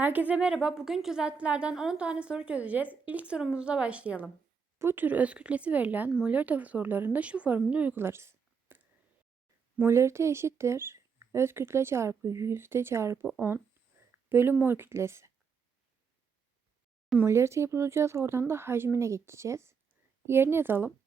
Herkese merhaba. Bugün çözeltilerden 10 tane soru çözeceğiz. İlk sorumuzla başlayalım. Bu tür öz kütlesi verilen molarite sorularında şu formülü uygularız. Molarite eşittir öz kütle çarpı yüzde çarpı 10 bölü mol kütlesi. Molariteyi bulacağız. Oradan da hacmine geçeceğiz. Yerine yazalım.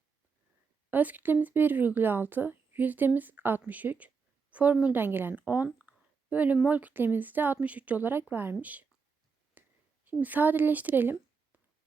Öz kütlemiz 1,6, yüzdemiz 63, formülden gelen 10 bölü mol kütlemizi de 63 olarak vermiş. Şimdi sadeleştirelim.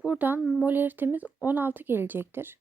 Buradan molaritemiz 16 gelecektir.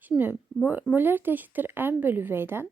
Şimdi mo- molarite eşittir m bölü v'den.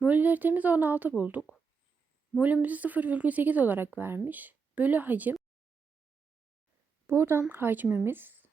Molaritemiz 16 bulduk. Molümüzü 0,8 olarak vermiş. Bölü hacim. Buradan hacmimiz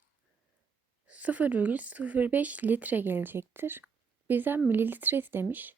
0,05 litre gelecektir. Bizden mililitre istemiş.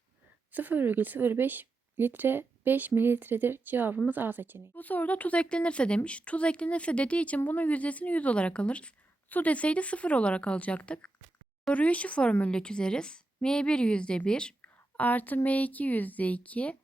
0,05 litre 5 mililitredir. Cevabımız A seçeneği. Bu soruda tuz eklenirse demiş. Tuz eklenirse dediği için bunun yüzdesini 100 olarak alırız. Su deseydi 0 olarak alacaktık. Soruyu şu formülle çözeriz. M1 yüzde 1 artı M2 yüzde 2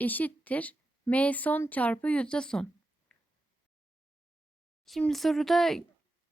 eşittir M son çarpı yüzde son. Şimdi soruda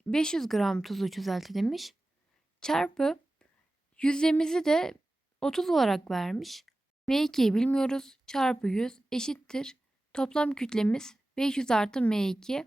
500 gram tuzu çözelti demiş. Çarpı yüzdemizi de 30 olarak vermiş. M2'yi bilmiyoruz. Çarpı 100 eşittir. Toplam kütlemiz 500 artı M2.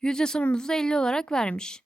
Yüzde sonumuzu da 50 olarak vermiş.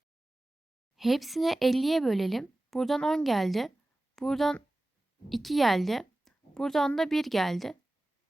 Hepsini 50'ye bölelim. Buradan 10 geldi. Buradan 2 geldi. Buradan da 1 geldi.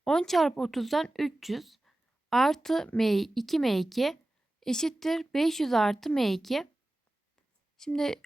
10 çarpı 30'dan 300 artı M2 M2 eşittir 500 artı M2. Şimdi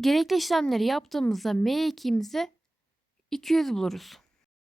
gerekli işlemleri yaptığımızda M2'mizi 200 buluruz.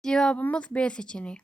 Cevabımız B seçeneği.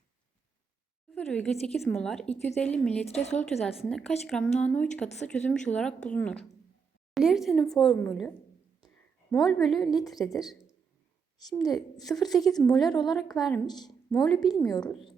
0,8 molar 250 mililitre sol çözeltisinde kaç gram NaNO3 katısı çözülmüş olarak bulunur? Molaritenin formülü mol bölü litredir. Şimdi 0,8 molar olarak vermiş. Mol'ü bilmiyoruz.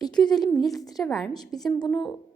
250 mililitre vermiş. Bizim bunu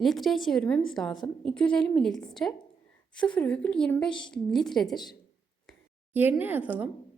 litreye çevirmemiz lazım. 250 mililitre 0,25 litredir. Yerine yazalım.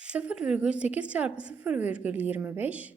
0,8 çarpı 0,25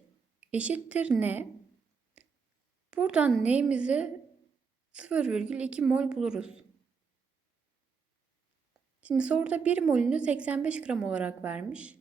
eşittir ne? Buradan neyimizi 0,2 mol buluruz. Şimdi soruda 1 molünü 85 gram olarak vermiş.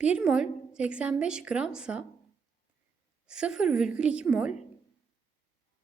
1 mol 85 gramsa 0,2 mol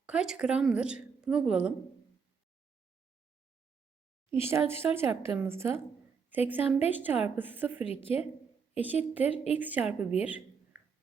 kaç gramdır? Bunu bulalım. İşler dışlar çarptığımızda 85 çarpı 0,2 eşittir x çarpı 1.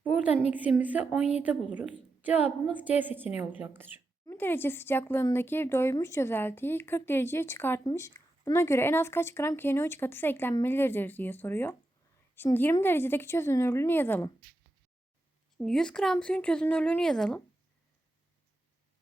Buradan x'imizi 17 buluruz. Cevabımız C seçeneği olacaktır. 20 derece sıcaklığındaki doymuş çözeltiyi 40 dereceye çıkartmış. Buna göre en az kaç gram KNO3 katısı eklenmelidir diye soruyor. Şimdi 20 derecedeki çözünürlüğünü yazalım. Şimdi 100 gram suyun çözünürlüğünü yazalım.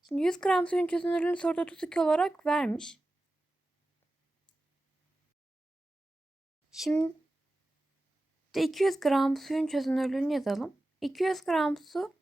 Şimdi 100 gram suyun çözünürlüğünü soruda 32 olarak vermiş. Şimdi de 200 gram suyun çözünürlüğünü yazalım. 200 gram su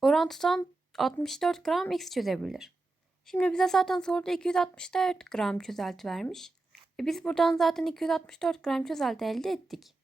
orantıdan 64 gram x çözebilir. Şimdi bize zaten soruda 264 gram çözelti vermiş. E biz buradan zaten 264 gram çözelti elde ettik.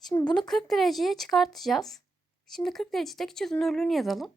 Şimdi bunu 40 dereceye çıkartacağız. Şimdi 40 derecedeki çözünürlüğünü yazalım.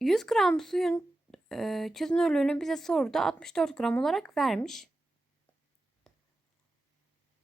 100 gram suyun e, çözünürlüğünü bize soruda 64 gram olarak vermiş.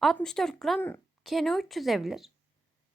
64 gram KNO3 çözebilir.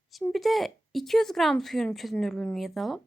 Şimdi bir de 200 gram suyun çözünürlüğünü yazalım.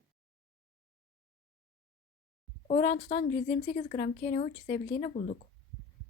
Orantıdan 128 gram KNO3 çözebildiğini bulduk.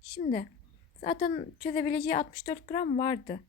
Şimdi zaten çözebileceği 64 gram vardı.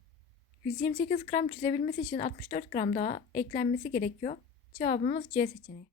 128 gram çözebilmesi için 64 gram daha eklenmesi gerekiyor. Cevabımız C seçeneği.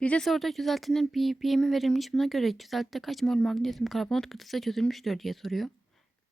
Bize soruda çözeltinin ppm'i verilmiş. Buna göre çözeltide kaç mol magnezyum karbonat katısı çözülmüştür diye soruyor.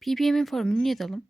ppm'in formülünü yazalım.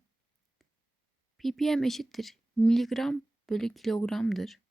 Ppm eşittir miligram bölü kilogramdır.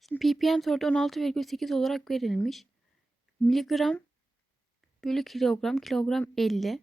Şimdi ppm soruda 16,8 olarak verilmiş. Miligram bölü kilogram, kilogram 50.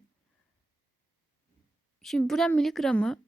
Şimdi buradan miligramı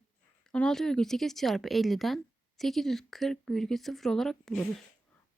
16,8 çarpı 50'den 840,0 olarak buluruz.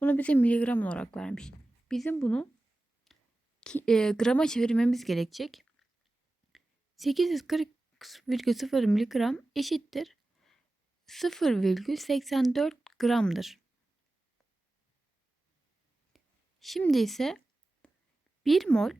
Bunu bize miligram olarak vermiş. Bizim bunu ki, e, grama çevirmemiz gerekecek. 840,0 miligram eşittir. 0,84 gramdır. Şimdi ise 1 mol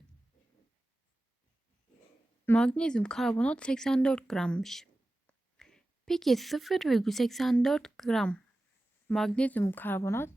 magnezyum karbonat 84 grammış. Peki 0,84 gram magnezyum karbonat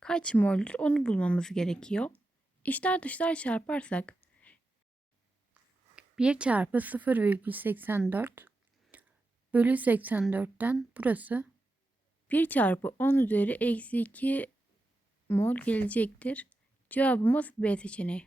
kaç mol'dür onu bulmamız gerekiyor. İçler dışlar çarparsak 1 çarpı 0,84 bölü 84'ten burası 1 çarpı 10 üzeri eksi 2 mol gelecektir. Cevabımız B seçeneği.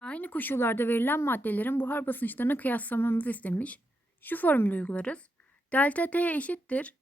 Aynı koşullarda verilen maddelerin buhar basınçlarını kıyaslamamızı istemiş. Şu formülü uygularız. Delta T eşittir.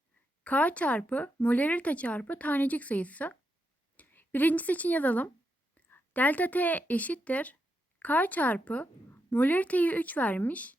K çarpı molarite çarpı tanecik sayısı. Birincisi için yazalım. Delta T eşittir. K çarpı molariteyi 3 vermiş.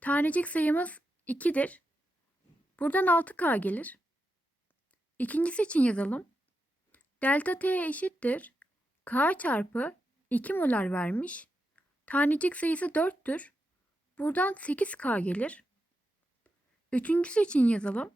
Tanecik sayımız 2'dir. Buradan 6K gelir. İkincisi için yazalım. Delta T eşittir. K çarpı 2 molar vermiş. Tanecik sayısı 4'tür. Buradan 8K gelir. Üçüncüsü için yazalım.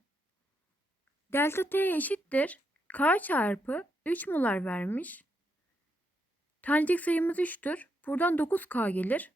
Delta T eşittir. K çarpı 3 molar vermiş. Tanecik sayımız 3'tür. Buradan 9K gelir.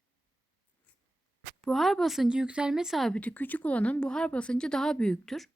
Buhar basıncı yükselme sabiti küçük olanın buhar basıncı daha büyüktür.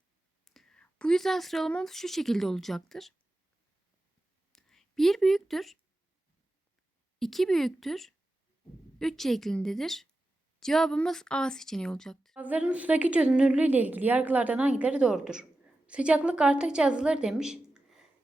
Bu yüzden sıralamamız şu şekilde olacaktır. 1 büyüktür. 2 büyüktür. 3 şeklindedir. Cevabımız A seçeneği olacaktır. Gazların sudaki çözünürlüğü ile ilgili yargılardan hangileri doğrudur? Sıcaklık arttıkça azalır demiş.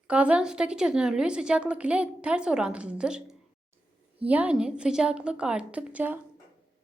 Gazların sudaki çözünürlüğü sıcaklık ile ters orantılıdır. Yani sıcaklık arttıkça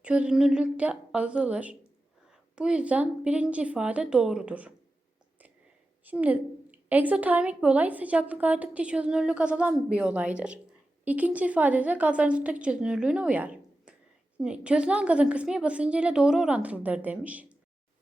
çözünürlük de azalır. Bu yüzden birinci ifade doğrudur. Şimdi egzotermik bir olay sıcaklık arttıkça çözünürlük azalan bir olaydır. İkinci ifade de gazların sudaki çözünürlüğüne uyar. Şimdi çözünen gazın kısmi basıncıyla doğru orantılıdır demiş.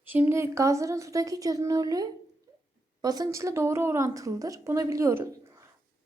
Şimdi gazların sudaki çözünürlüğü basınçla doğru orantılıdır. Bunu biliyoruz.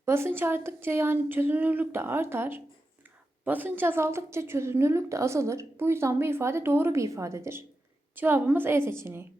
Basınç arttıkça yani çözünürlük de artar. Basınç azaldıkça çözünürlük de azalır. Bu yüzden bu ifade doğru bir ifadedir. Cevabımız E seçeneği.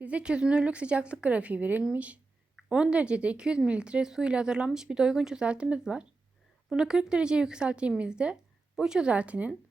Bize çözünürlük sıcaklık grafiği verilmiş. 10 derecede 200 mililitre su ile hazırlanmış bir doygun çözeltimiz var. Bunu 40 derece yükselttiğimizde bu çözeltinin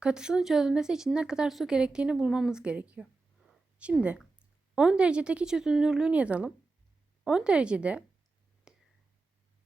katısının çözülmesi için ne kadar su gerektiğini bulmamız gerekiyor. Şimdi 10 derecedeki çözünürlüğünü yazalım. 10 derecede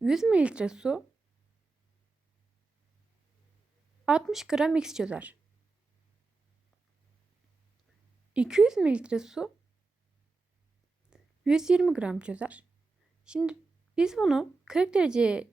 100 mililitre su 60 gram X çözer. 200 mililitre su 120 gram çözer. Şimdi biz bunu 40 dereceye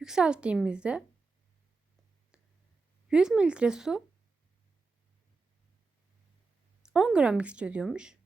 yükselttiğimizde 100 mililitre su 10 gram X çözüyormuş.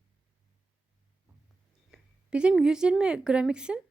Bizim 120 gram X'in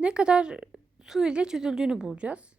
ne kadar su ile çözüldüğünü bulacağız.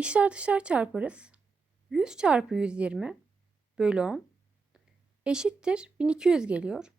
İçler dışlar çarparız. 100 çarpı 120 bölü 10 eşittir 1200 geliyor.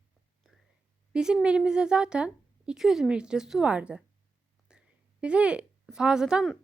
Bizim elimizde zaten 200 mililitre su vardı. Bize fazladan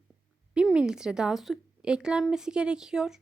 1000 mililitre daha su eklenmesi gerekiyor.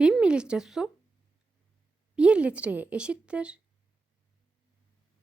1000 mililitre su 1 litreye eşittir.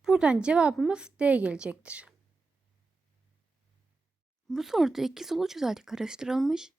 Buradan cevabımız D gelecektir. Bu soruda iki sulu çözelti karıştırılmış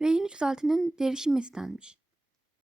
ve yeni çözeltinin derişimi istenmiş.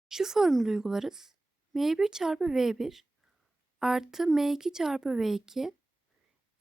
Şu formülü uygularız. M1 çarpı V1 artı M2 çarpı V2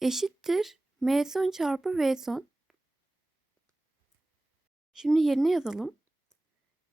eşittir M son çarpı V son. Şimdi yerine yazalım.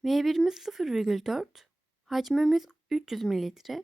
M1'imiz 0,4 hacmimiz 300 mililitre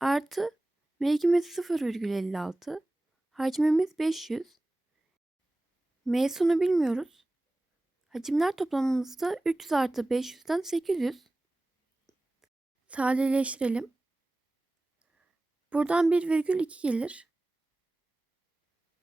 artı M2'miz 0,56 hacmimiz 500 M sonu bilmiyoruz. Hacimler toplamımızda 300 artı 500'den 800. Sadeleştirelim. Buradan 1,2 gelir.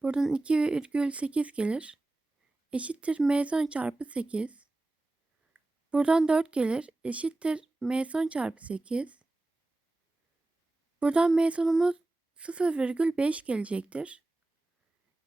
Buradan 2,8 gelir. Eşittir M son çarpı 8. Buradan 4 gelir. Eşittir M son çarpı 8. Buradan M sonumuz 0,5 gelecektir.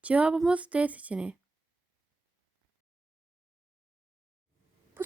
Cevabımız D seçeneği.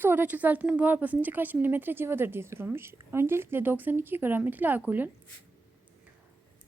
Soruda çözeltinin buhar basıncı kaç milimetre civadır diye sorulmuş. Öncelikle 92 gram etil alkolün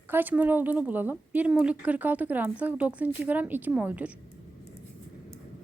kaç mol olduğunu bulalım. 1 molü 46 gramsa 92 gram 2 moldür.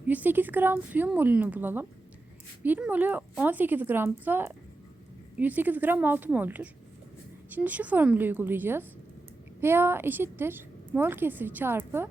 108 gram suyun molünü bulalım. 1 molü 18 gramsa 108 gram 6 moldür. Şimdi şu formülü uygulayacağız. pH eşittir mol kesiri çarpı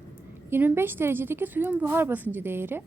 25 derecedeki suyun buhar basıncı değeri.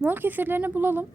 Mol kesirlerini bulalım.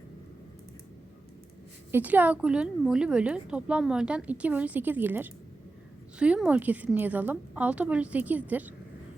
Etil alkolün molü bölü toplam molden 2 bölü 8 gelir. Suyun mol kesirini yazalım. 6 bölü 8'dir.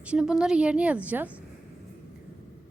Şimdi bunları yerine yazacağız.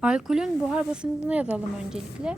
Alkolün buhar basıncını yazalım öncelikle.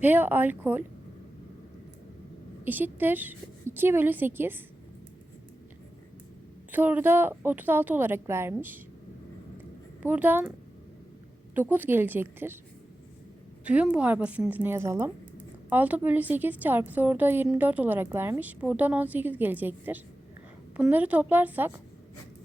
pH alkol eşittir 2 bölü 8. Soruda 36 olarak vermiş. Buradan 9 gelecektir. Suyun buhar basıncını yazalım. 6 bölü 8 çarpı soruda 24 olarak vermiş. Buradan 18 gelecektir. Bunları toplarsak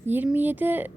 27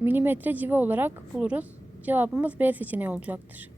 milimetre civa olarak buluruz. Cevabımız B seçeneği olacaktır.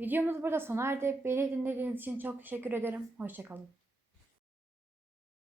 Videomuz burada sona erdi. Beni dinlediğiniz için çok teşekkür ederim. Hoşçakalın.